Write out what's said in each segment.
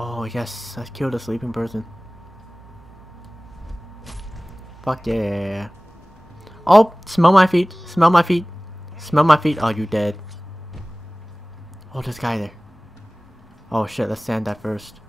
Oh yes, I killed a sleeping person. Fuck yeah. Oh, smell my feet. Smell my feet. Smell my feet. Oh, you dead. Oh, this guy there. Oh shit, let's sand that first.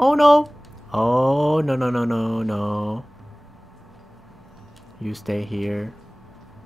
Oh no! Oh, no, no, no, no, no. You stay here.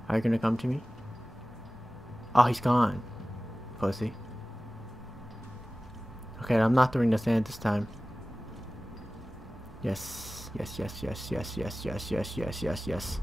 Are you gonna come to me? Oh, he's gone. Pussy. Okay, I'm not throwing the sand this time. Yes, yes, yes, yes, yes, yes, yes, yes, yes, yes, yes.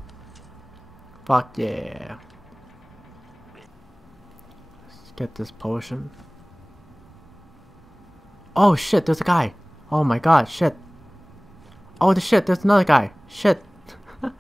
Fuck yeah. Let's get this potion. Oh shit, there's a guy. Oh my god, shit. Oh the shit, there's another guy. Shit.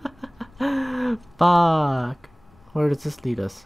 Fuck. Where does this lead us?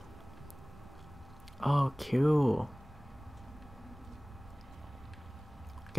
Oh, cool.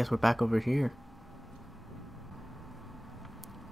Guess we're back over here.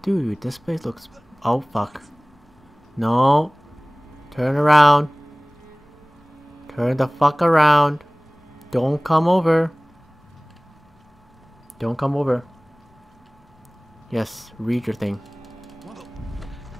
Dude, this place looks... Oh, fuck. No. Turn around. Turn the fuck around. Don't come over. Don't come over. Yes, read your thing.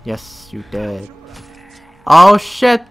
Yes, you did. Oh shit!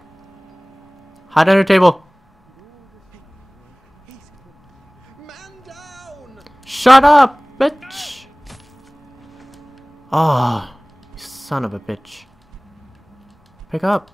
Hide under table. Shut up, bitch! Oh, son of a bitch. Pick up.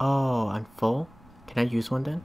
Oh, I'm full? Can I use one then?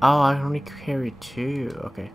Oh, I only carry two. Okay.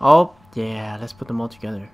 Oh, yeah, let's put them all together.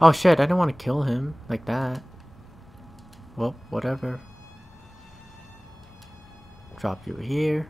Oh shit, I do not want to kill him like that. Well, whatever. Drop you here.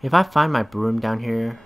If I find my broom down here,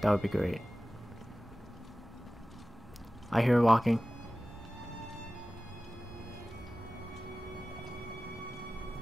that would be great. I hear walking.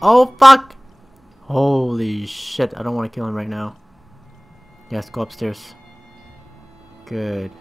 Oh fuck! Holy shit, I don't want to kill him right now. Yes, go upstairs. Good.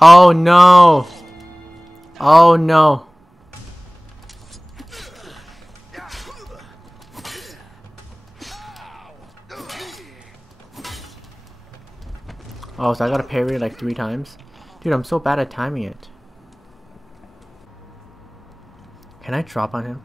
Oh no! Oh no! Oh, so I gotta parry like three times? Dude, I'm so bad at timing it. Can I drop on him?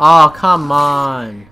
Oh, come on.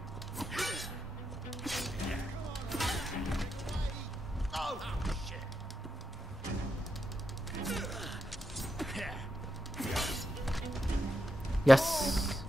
Yes.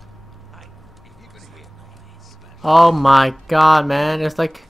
Oh my god, man. It's like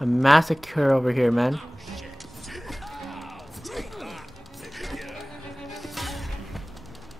a massacre over here, man.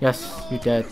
Yes, you're dead.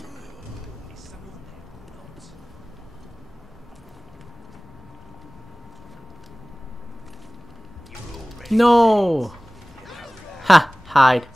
No! Ha! Hide.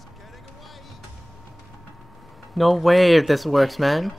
No way if this works, man.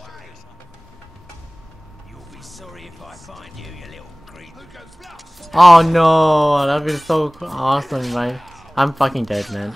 Oh no, that'd be so awesome, right? I'm fucking dead, man.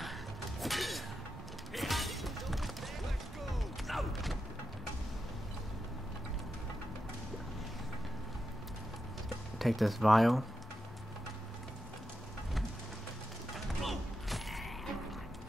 Take this vial.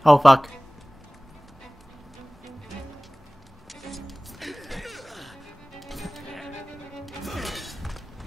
Oh fuck.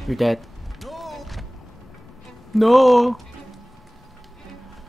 You're dead. No!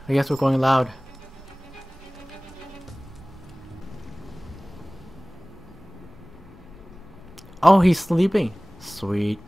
I guess we're going loud. Oh, he's sleeping. Sweet.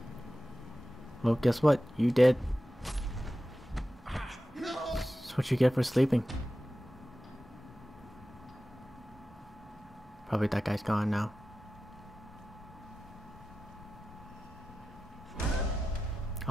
Well, guess what? You did. That's what you get for sleeping. Probably that guy's gone now.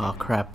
Oh crap.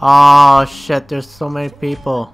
Oh shit, there's so many people.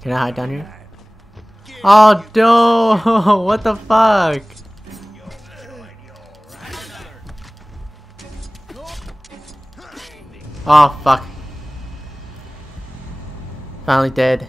Can I hide down here? Oh no! what the fuck? Oh fuck. Finally dead.